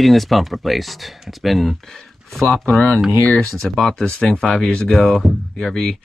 getting this pump replaced. It's been flopping around in here since I bought this thing five years ago, the RV.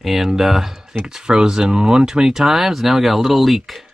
And uh, I think it's frozen one too many times. Now we got a little leak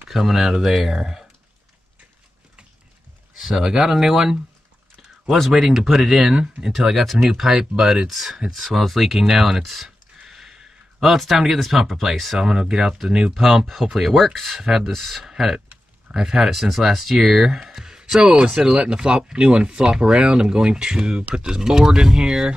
coming out of there. So I got a new one. Was waiting to put it in until I got some new pipe, but it's it's well it's leaking now and it's well it's time to get this pump replaced. So I'm gonna get out the new pump. Hopefully it works. I've had this had it I've had it since last year. So instead of letting the flop new one flop around, I'm going to put this board in here.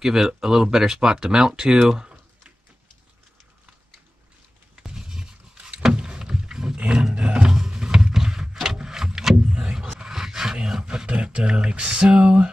Give it a little better spot to mount to. And uh, yeah, put that uh, like so.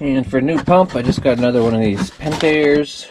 And for a new pump, I just got another one of these Pentairs,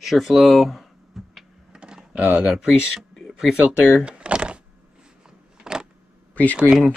Shurflo. Uh, I got a pre pre filter, pre screen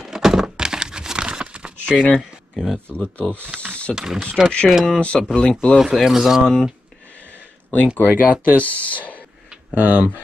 strainer. Give it a little set of instructions. I'll put a link below for the Amazon link where I got this. Um,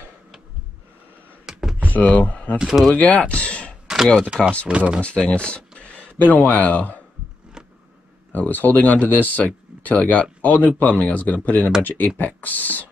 so that's what we got. I forgot what the cost was on this thing. It's been a while. I was holding on to this until I got all new plumbing. I was going to put in a bunch of Apex.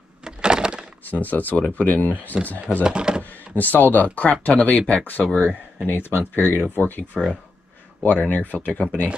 Since that's what I put in, since I was a, installed a crap ton of Apex over an eight month period of working for a water and air filter company.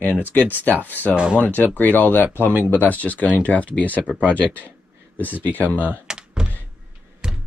And it's good stuff. So I wanted to upgrade all that plumbing, but that's just going to have to be a separate project. This has become a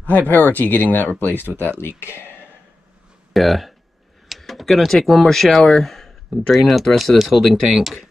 high priority getting that replaced with that leak. Yeah. Gonna take one more shower drain out the rest of this holding tank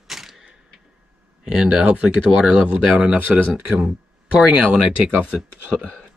and uh, hopefully get the water level down enough so it doesn't come pouring out when I take off the,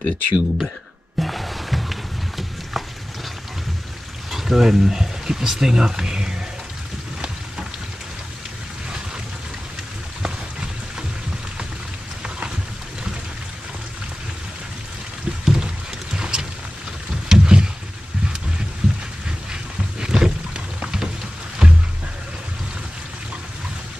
the tube. Just Go ahead and get this thing of here.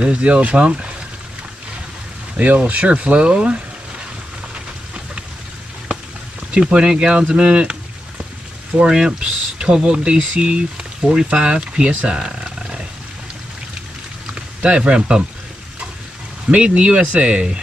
There's the old pump. The old Shurflo. 2.8 gallons a minute, 4 amps, 12 volt DC, 45 psi. Diaphragm pump. Made in the USA.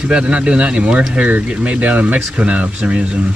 Too bad they're not doing that anymore. They're getting made down in Mexico now for some reason.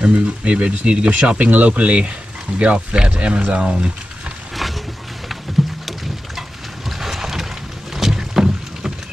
Or maybe I just need to go shopping locally and get off that Amazon.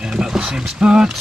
And spot.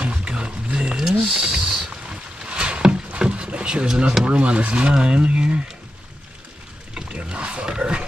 I've got this. Make sure there's enough room on this line here. Get down that far.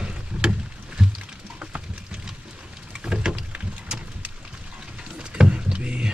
It's gonna have to be.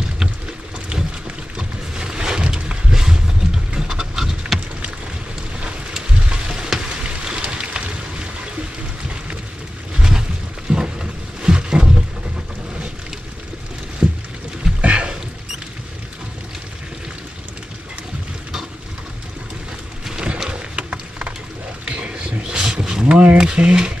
Okay, so there's some wires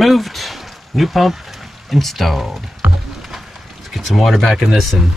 removed, new pump installed. Let's get some water back in this and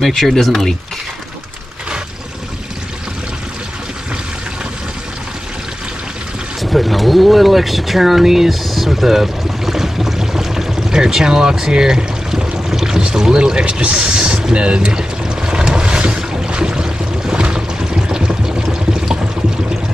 make sure it doesn't leak. Just putting a little extra turn on these with a pair of channel locks here. Just a little extra snug.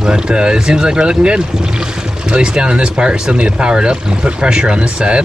But uh, it seems like we're looking good. At least down in this part, still need to power it up and put pressure on this side.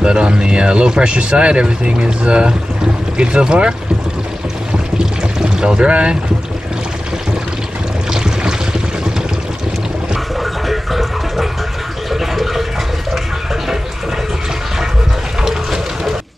But on the uh, low pressure side, everything is uh, good so far. It's all dry.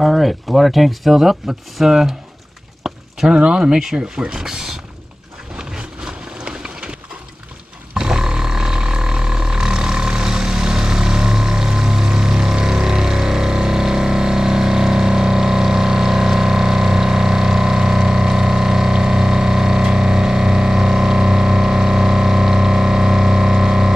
All right, water tank's filled up. Let's uh, turn it on and make sure it works.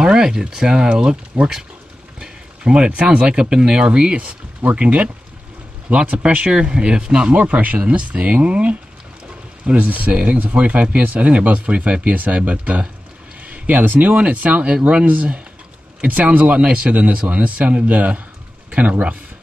All right, it's uh, look works from what it sounds like up in the RV. It's working good. Lots of pressure, if not more pressure than this thing. What does this say? I think it's a 45 psi. I think they're both 45 psi, but uh, yeah, this new one it sound it runs. It sounds a lot nicer than this one. This sounded uh, kind of rough.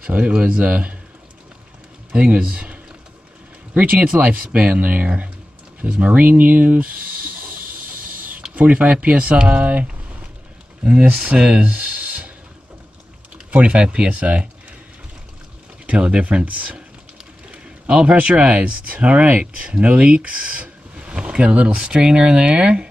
So it was. Uh, I think it was reaching its lifespan there. It says marine use, 45 psi, and this is 45 psi. You tell the difference. All pressurized. All right, no leaks. Got a little strainer in there.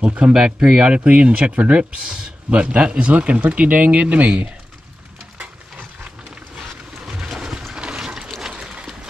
We'll come back periodically and check for drips, but that is looking pretty dang good to me.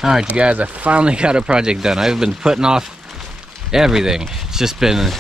Alright you guys, I finally got a project done. I've been putting off everything. It's just been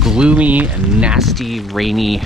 gloomy, and nasty, rainy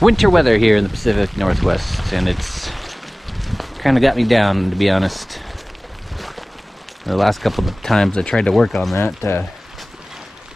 winter weather here in the Pacific Northwest and it's kind of got me down to be honest. The last couple of times I tried to work on that, uh,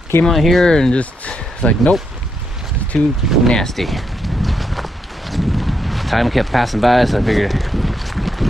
came out here and just like nope, too nasty. Time kept passing by so I figured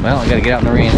well, I gotta get out in the rain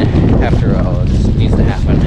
after all. This needs to happen.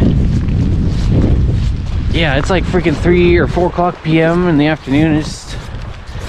Yeah, it's like freaking 3 or 4 o'clock p.m. in the afternoon. It just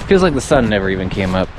feels like the sun never even came up.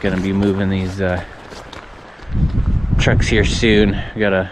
Gonna be moving these uh, trucks here soon. We got a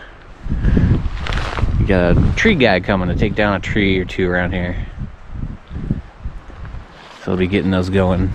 we got a tree guy coming to take down a tree or two around here. So we'll be getting those going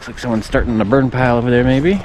Looks like someone's starting a burn pile over there, maybe.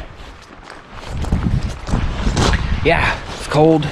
Yeah, it's cold,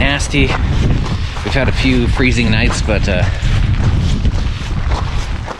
nasty. We've had a few freezing nights, but uh,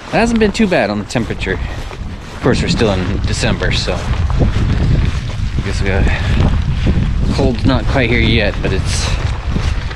it hasn't been too bad on the temperature. Of course, we're still in December, so I guess we got cold's not quite here yet, but it's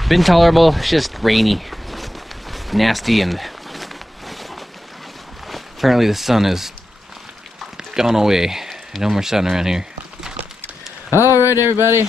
been tolerable. It's just rainy, nasty, and apparently the sun is gone away. No more sun around here. All right, everybody.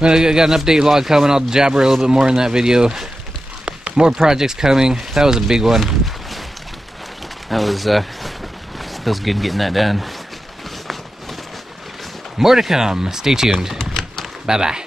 I got an update log coming. I'll jabber a little bit more in that video. More projects coming. That was a big one. That was uh, feels good getting that done. More to come. Stay tuned. Bye bye.